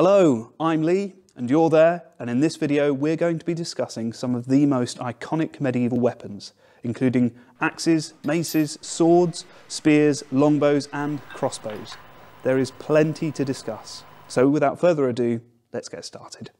Hello, I'm Lee and you're there and in this video we're going to be discussing some of the most iconic medieval weapons including axes, maces, swords, spears, longbows and crossbows. There is plenty to discuss. So without further ado, let's get started.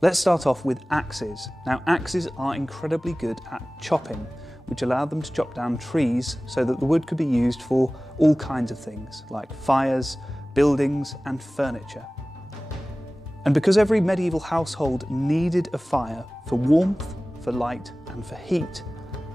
Let's start off with axes. Now axes are incredibly good at chopping, which allowed them to chop down trees so that the wood could be used for all kinds of things, like fires, buildings and furniture. And because every medieval household needed a fire for warmth, for light and for heat,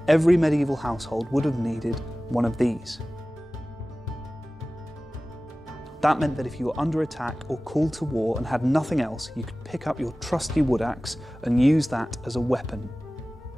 every medieval household would have needed one of these. That meant that if you were under attack or called to war and had nothing else, you could pick up your trusty wood axe and use that as a weapon.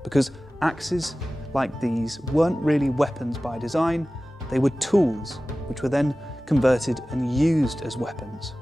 Because axes like these weren't really weapons by design, they were tools, which were then converted and used as weapons.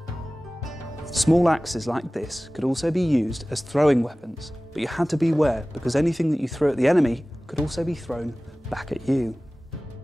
Small axes like this could also be used as throwing weapons, but you had to beware because anything that you threw at the enemy could also be thrown back at you.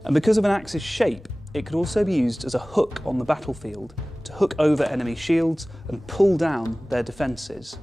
And because of an axe's shape, it could also be used as a hook on the battlefield to hook over enemy shields and pull down their defences.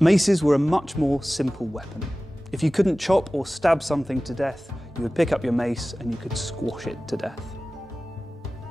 Maces were a much more simple weapon. If you couldn't chop or stab something to death, you would pick up your mace and you could squash it to death.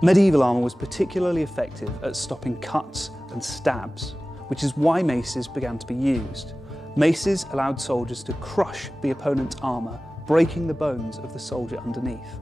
Medieval armour was particularly effective at stopping cuts and stabs, which is why maces began to be used. Maces allowed soldiers to crush the opponent's armour breaking the bones of the soldier underneath.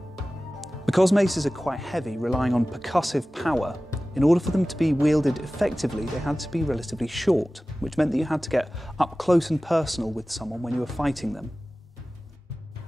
Because maces are quite heavy, relying on percussive power, in order for them to be wielded effectively, they had to be relatively short, which meant that you had to get up close and personal with someone when you were fighting them.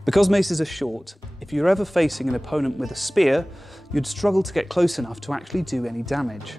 Because maces are short, if you're ever facing an opponent with a spear, you'd struggle to get close enough to actually do any damage.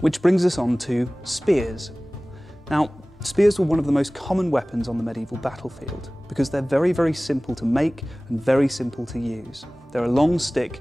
Which brings us on to spears. Now, Spears were one of the most common weapons on the medieval battlefield because they're very, very simple to make and very simple to use. They're a long stick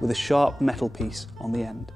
with a sharp metal piece on the end.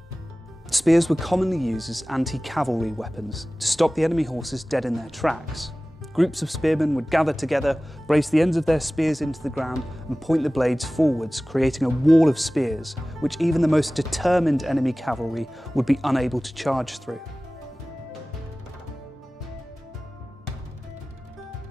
Spears were commonly used as anti-cavalry weapons to stop the enemy horses dead in their tracks. Groups of spearmen would gather together, brace the ends of their spears into the ground and point the blades forwards, creating a wall of spears, which even the most determined enemy cavalry would be unable to charge through.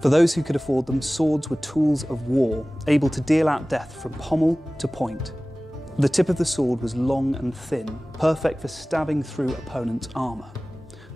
For those who could afford them, swords were tools of war, able to deal out death from pommel to point. The tip of the sword was long and thin, perfect for stabbing through opponent's armour.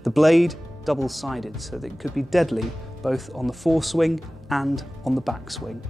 The blade double-sided so that it could be deadly both on the foreswing and on the backswing.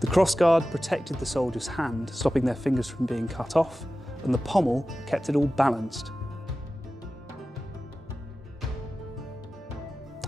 The crossguard protected the soldier's hand, stopping their fingers from being cut off, and the pommel kept it all balanced.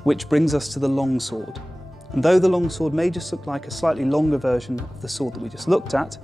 Which brings us to the longsword. And though the longsword may just look like a slightly longer version of the sword that we just looked at,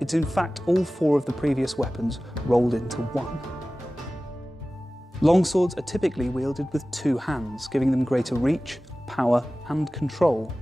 it's in fact all four of the previous weapons rolled into one. Longswords are typically wielded with two hands, giving them greater reach, power and control.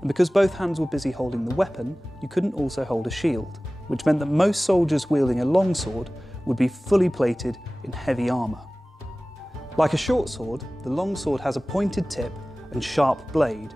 And because both hands were busy holding the weapon, you couldn't also hold a shield, which meant that most soldiers wielding a longsword would be fully plated in heavy armour. Like a short sword, the long sword has a pointed tip and sharp blade.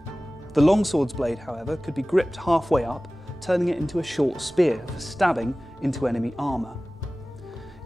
The long sword's blade, however, could be gripped halfway up, turning it into a short spear for stabbing into enemy armour.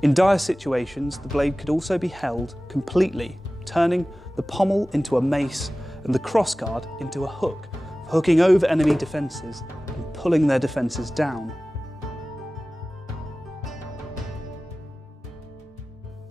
In dire situations, the blade could also be held completely, turning the pommel into a mace and the crossguard into a hook, hooking over enemy defences and pulling their defences down.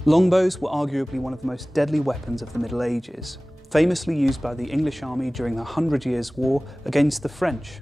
Longbows were arguably one of the most deadly weapons of the Middle Ages, famously used by the English army during the Hundred Years' War against the French.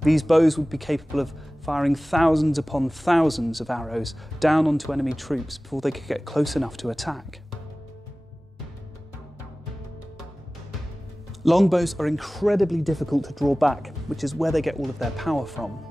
These bows would be capable of firing thousands upon thousands of arrows down onto enemy troops before they could get close enough to attack. Longbows are incredibly difficult to draw back, which is where they get all of their power from.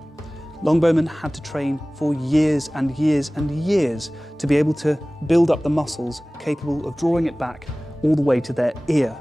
Longbowmen had to train for years and years and years to be able to build up the muscles capable of drawing it back all the way to their ear.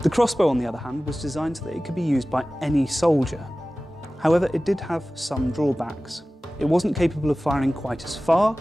The crossbow, on the other hand, was designed so that it could be used by any soldier. However, it did have some drawbacks. It wasn't capable of firing quite as far,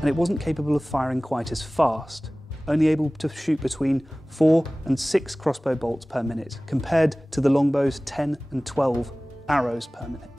and it wasn't capable of firing quite as fast. only able to shoot between 4 and 6 crossbow bolts per minute, compared to the longbow's 10 and 12 arrows per minute.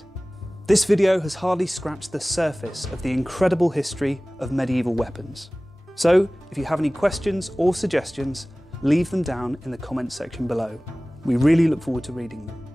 This video has hardly scratched the surface of the incredible history of medieval weapons. So, if you have any questions or suggestions, leave them down in the comments section below. We really look forward to reading them.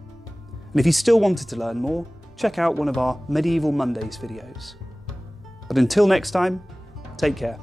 And if you still wanted to learn more, check out one of our Medieval Mondays videos. But until next time, take care.